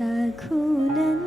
ตาคู่นั้น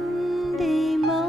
ได้มอ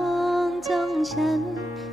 งจ้องฉัน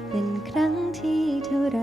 เป็นครั้งที่เท่าไร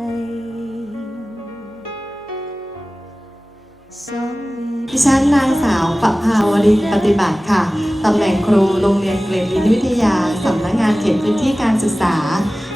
สองมือดิฉันนางสาวปภาวรินปฏิบัติค่ะ ตำแหน่งครูโรงเรียนเกรดลินวิทยา สำนักงานเขตพื้นที่การศึกษา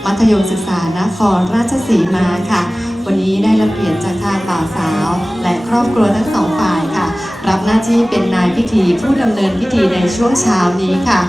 มัธยมศึกษานครราชสีมาค่ะ วันนี้ได้รับเกียรติจากทางบ่าวสาว และครอบครัวทั้งสองฝ่ายค่ะ รับหน้าที่เป็นนายพิธีผู้ดำเนินพิธีในช่วงเช้านี้ค่ะ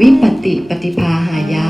วิปติปฏิภาหายะ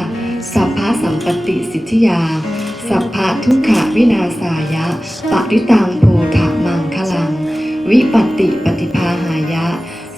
สัพพะสัมปติสิทธิยา สัพพะทุกขวินาศายะ ปริตังโพธะมังคลัง วิปติปฏิภาหายะ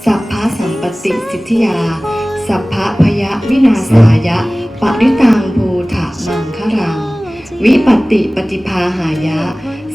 สัพพะสัมปติสิทธิยา สัพพะพยะวินาศายะ ปริตังโพธะมังคลัง วิปติปฏิภาหายะ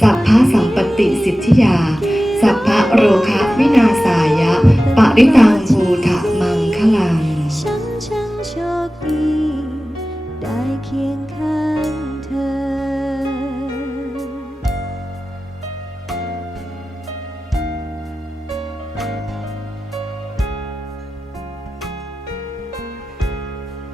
สัพพะสัมปติสิทธิยา สัพพะโรคะวินาศายะปะริตังภู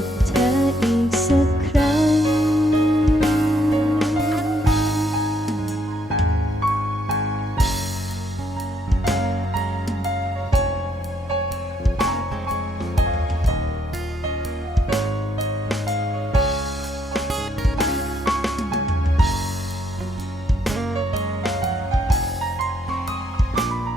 บ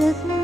อี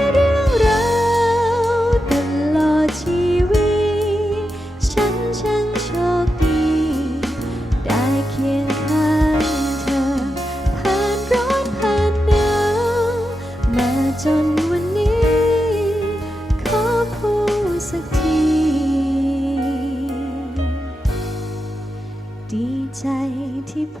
พ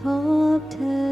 บเธอ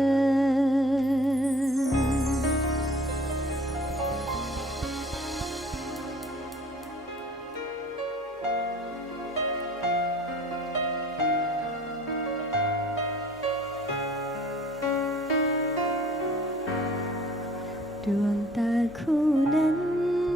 ดวงตาคู่นั้น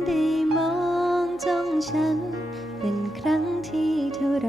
ได้มองจ้องฉัน เป็นครั้งที่เท่าไร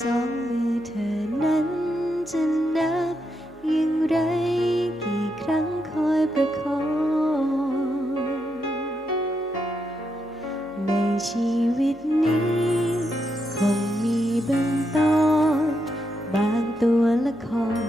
สองมือเธอนั้นจะนับอย่างไรกี่ครั้งคอยประคอง ในชีวิตนี้ คงมีบางตอนบางตัวละคร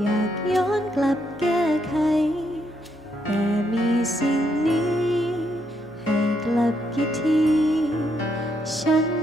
อยากย้อนกลับแก้ไข แต่มีสิ่งนี้ ให้กลับกี่ทีฉัน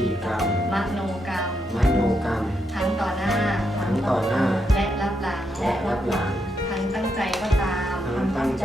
จีกรรม มโนกรรม มโนกรรม ทั้งต่อหน้า ทั้งต่อหน้า และรับหลังและรับหลัง ทั้งตั้งใจก็ตาม ทั้งตั้งใจ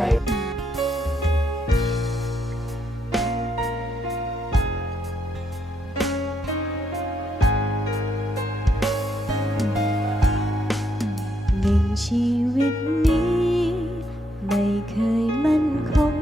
หนึ่งชีวิตนี้ ไม่เคยมั่นคง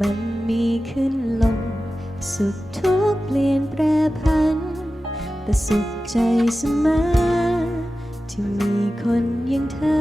มันมีขึ้นลงสุขทุกข์เปลี่ยนแปรพัน แต่สุขใจเสมอที่มีคนอย่างเธอ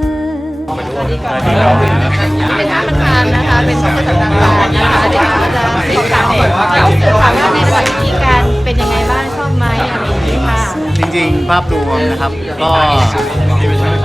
เป็นท่านประธานนะคะ เป็นผู้จัดการการนะคะเดี๋ยวเราจะสอบถามความรู้สึกค่ะว่าในวันที่การเป็นยังไงบ้างชอบไหมอะไรอย่างนี้ค่ะจริงๆ ภาพรวมนะครับก็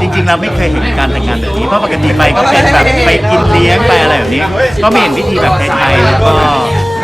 จริง ๆ เราไม่เคยเห็นการแต่งงานแบบนี้เพราะปกติไปก็เป็นแบบไปกินเลี้ยงไปอะไรแบบนี้ ก็ไม่เห็นพิธีแบบไทยๆแล้วก็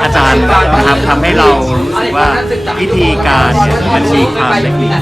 อาจารย์นะครับทำให้เรา ว่าพิธีการเนี่ยมันมีความละเอียด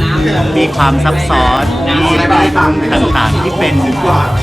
มีความซับซ้อนมีมีมุมต่างๆที่เป็น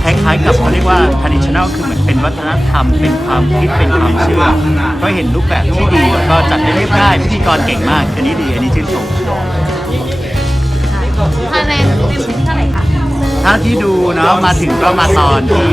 คล้ายๆ กับเขาเรียกว่า traditional คือเหมือนเป็นวัฒนธรรม เป็นความคิดเป็นความเชื่อก็เห็นรูปแบบที่ดีแล้วก็จัดได้เรียบง่ายพิธีกรเก่งมาก อันนี้ดีอันนี้ชื่นชมคะแนนเต็มที่เท่าไหร่คะถ้าที่ดูเนาะมาถึงก็มาตอนที่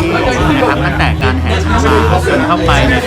นะครับตั้งแต่การแห่ช้างมาจนเข้าไปเนี่ย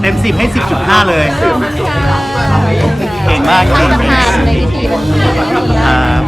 เต็มสิบให้สิบจุดห้าเลยเก่ง มากท่างประธานในพิธีวันนี้ครับ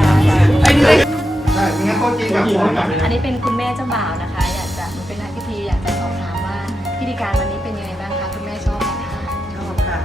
อันนี้เป็นคุณแม่เจ้าบ่าวนะคะ อยากจะเป็นนายพิธีอยากจะสอบถามว่าพิธีการวันนี้เป็นยังไงบ้างคะคุณแม่ชอบไหมคะชอบค่ะ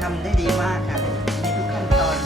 ทำได้ดีมากค่ะในทุกขั้นตอน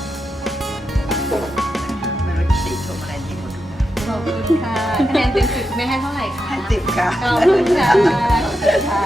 ไม่รู้จะติชมอะไรที่หมดทุกอย่างขอบคุณค่ะคะแนนเต็มสิบคุณแม่ให้เท่าไหร่คะให้ติบค่ะขอบคุณค่ะขอบคุณค่ะ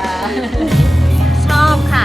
ชอบค่ะ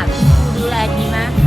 ดูแลดีมากค่ะ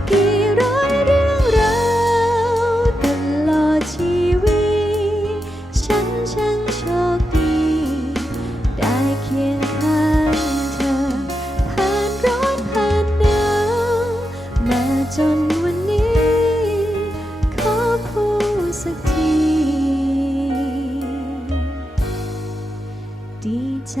ใจ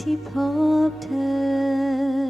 ที่พบเธอ